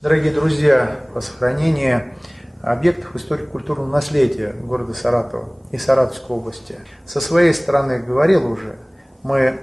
Дорогие друзья, по сохранению объектов историко-культурного наследия города Саратова и Саратовской области. Со своей стороны, говорил уже, мы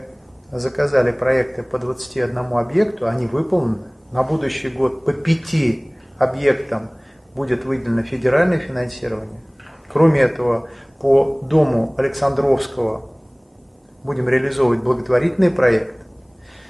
заказали проекты по 21 объекту, они выполнены. На будущий год по пяти объектам будет выделено федеральное финансирование. Кроме этого, по дому Александровского будем реализовывать благотворительный проект.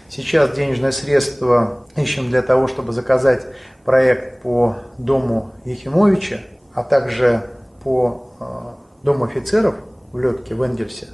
Сейчас денежные средства ищем для того, чтобы заказать проект по дому Ехимовича, а также по э, дому офицеров в Летке, в Энгельсе.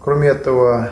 Кроме этого,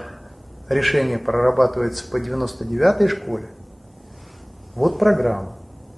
решение прорабатывается по 99-й школе. Вот программа.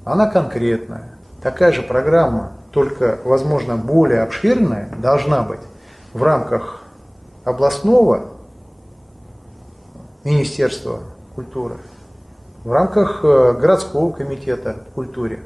Она конкретная. Такая же программа, только, возможно, более обширная, должна быть в рамках областного Министерства культуры, в рамках э, городского комитета культуры,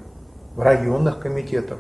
в районных комитетов.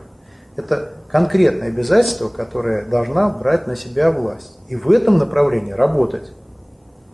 Это конкретное обязательство, которое должна брать на себя власть. И в этом направлении работать.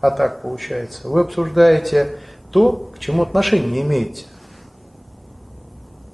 А так получается, вы обсуждаете то, к чему отношения не имеете.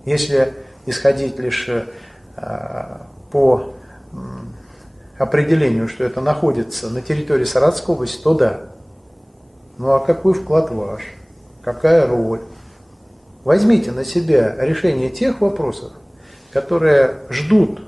Если исходить лишь э, по определению, что это находится на территории Саратовской области, то да. Ну а какой вклад ваш? Какая роль? Возьмите на себя решение тех вопросов, которые ждут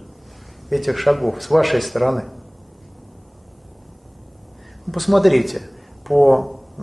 этих шагов с вашей стороны. Ну, посмотрите по э,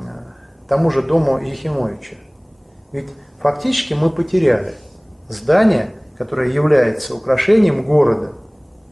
тому же дому Ехимовича. Ведь фактически мы потеряли здание, которое является украшением города,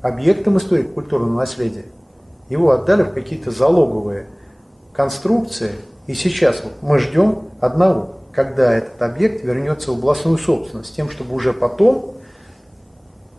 объектом историко-культурного наследия. Его отдали в какие-то залоговые конструкции и сейчас мы ждем одного, когда этот объект вернется в областную собственность, с тем, чтобы уже потом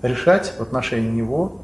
решать в отношении него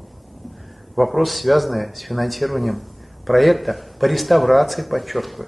вопросы, связанные с финансированием проекта по реставрации, подчеркиваю.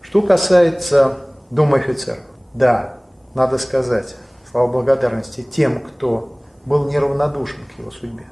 Что касается Дома офицеров, да, надо сказать, слава благодарности тем, кто был неравнодушен к его судьбе.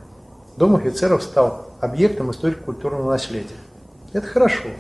Дом офицеров стал объектом историко-культурного наследия. Это хорошо.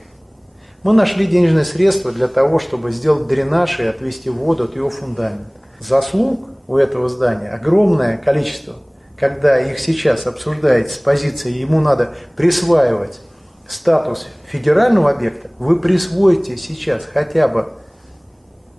Мы нашли денежные средства для того, чтобы сделать дренаж и отвести воду от его фундамента. Заслуг у этого здания огромное количество. Когда их сейчас обсуждаете с позиции, ему надо присваивать статус федерального объекта, вы присвоите сейчас хотя бы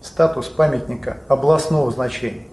статус памятника областного значения.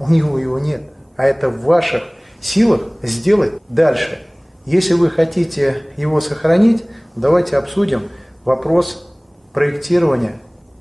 У него его нет. А это в ваших силах сделать дальше. Если вы хотите его сохранить, давайте обсудим вопрос проектирования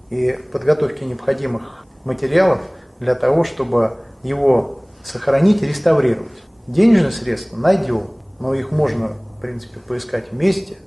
и подготовки необходимых материалов для того, чтобы его сохранить и реставрировать. Денежные средства найдем, но их можно, в принципе, поискать вместе.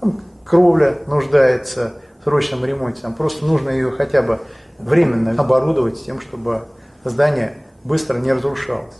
Там кровля нуждается в срочном ремонте, там просто нужно ее хотя бы временно оборудовать тем, чтобы здание быстро не разрушалось.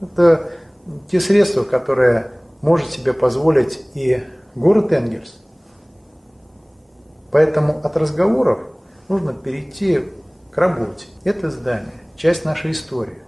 Это те средства, которые может себе позволить и город Энгельс. Поэтому от разговоров нужно перейти к работе. Это здание, часть нашей истории,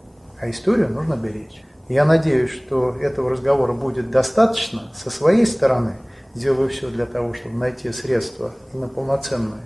а историю нужно беречь. Я надеюсь, что этого разговора будет достаточно. Со своей стороны сделаю все для того, чтобы найти средства на полноценное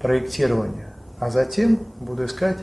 проектирование, а затем буду искать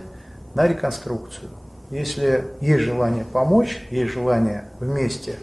на реконструкцию. Если есть желание помочь, есть желание вместе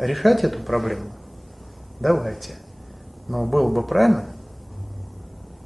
решать эту проблему, давайте. Но было бы правильно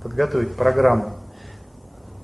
подготовить программу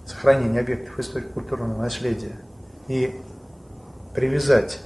сохранения объектов историко-культурного наследия и привязать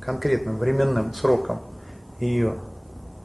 конкретным временным сроком ее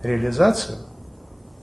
реализацию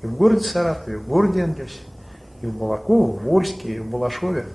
и в городе Саратове, и в городе Энгельсе, и в Балаково, в Вольске, и в Балашове.